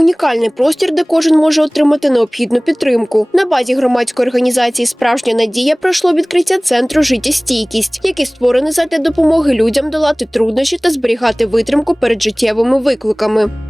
унікальний простір, де кожен може отримати необхідну підтримку. На базі громадської організації Справжня надія пройшло відкриття центру життєстійкість, який створений задля допомоги людям долати труднощі та зберігати витримку перед життєвими викликами.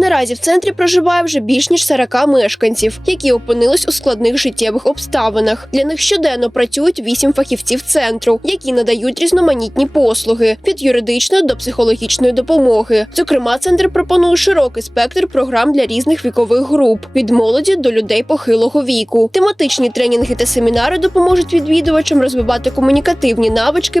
Наразі в центрі проживає вже більш ніж 40 мешканців, які опинились у складних життєвих обставинах. Для них щоденно працюють вісім фахівців центру, які надають різноманітні послуги від юридичної до психологічної допомоги. Зокрема, центр пропонує широкий спектр програм для різних вікових груп від молоді до людей похилого віку. Тематичні тренінги та семінари допоможуть відвідувачам розвивати комунікативні навички,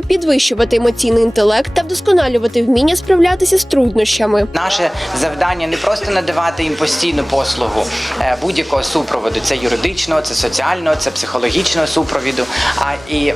підвищувати емоційний інтелект та вдосконалювати вміння справлятися з труднощами. Наше завдання не просто надавати їм постійну послугу е, будь-якого супроводу, це юридичного, це соціального, це психологічного супровіду, а і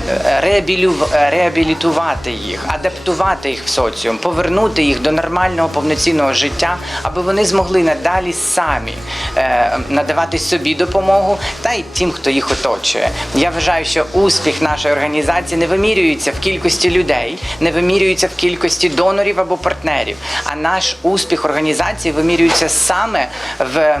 реабілітувати їх, адаптувати їх в соціум, повернути їх до нормального повноцінного життя, аби вони змогли надалі самі е, надавати собі допомогу та й тим, хто їх оточує. Я вважаю, що успіх нашої організації не вимірюється в кількості людей, не вимірюється в кількості донорів або партнерів. А наш успіх організації вимірюється саме в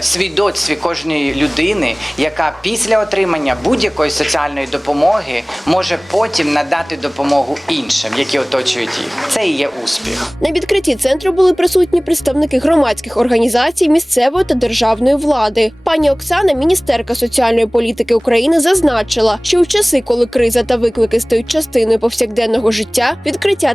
свідоцтві кожної людини, яка після отримання будь-якої соціальної допомоги може потім надати допомогу іншим, які оточують їх. Це і є успіх. На відкритті центру були присутні представники громадських організацій місцевої та державної влади. Пані Оксана, міністерка соціальної політики України, зазначила, що в часи, коли криза та виклики стають частиною повсякденного життя, відкриття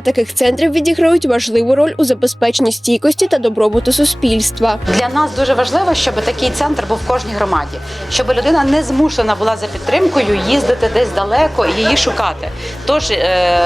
таких центрів відіграють важливу роль у забезпеченні стійкості та добробуту суспільства. Для нас дуже важливо, щоб такий центр був в кожній громаді, щоб людина не змушена була за підтримкою їздити десь далеко і її шукати. Тож е,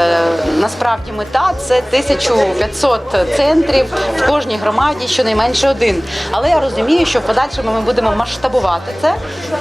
насправді мета це 1500 центрів в кожній громаді, щонайменше один. Але я розумію, що в подальшому ми будемо масштабувати це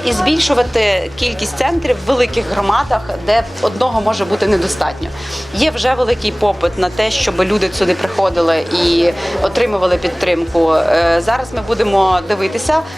і збільшувати кількість центрів в великих громадах, де одного може бути недостатньо. Є вже великий попит на те, щоб люди сюди приходили і отримували підтримку. Е, Зараз ми будемо дивитися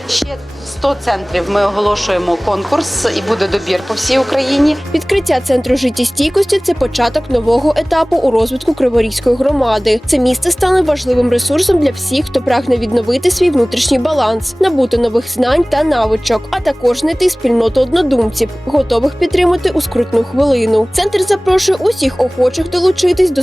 ще 100 центрів. Ми оголошуємо конкурс і буде добір по всій Україні. Відкриття центру життєстійкості це початок нового етапу у розвитку Криворізької громади. Це місце стане важливим ресурсом для всіх, хто прагне відновити свій внутрішній баланс, набути нових знань та навичок, а також знайти спільноту однодумців, готових підтримати у скрутну хвилину. Центр запрошує усіх охочих долучитись до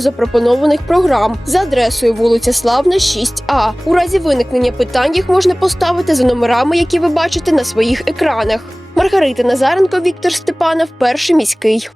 запропонованих програм за адресою вулиця Славна, 6А. У разі виникнення питань їх можна поставити за номерами, які ви бачите на своїх екранах. Маргарита Назаренко, Віктор Степанов, перший міський.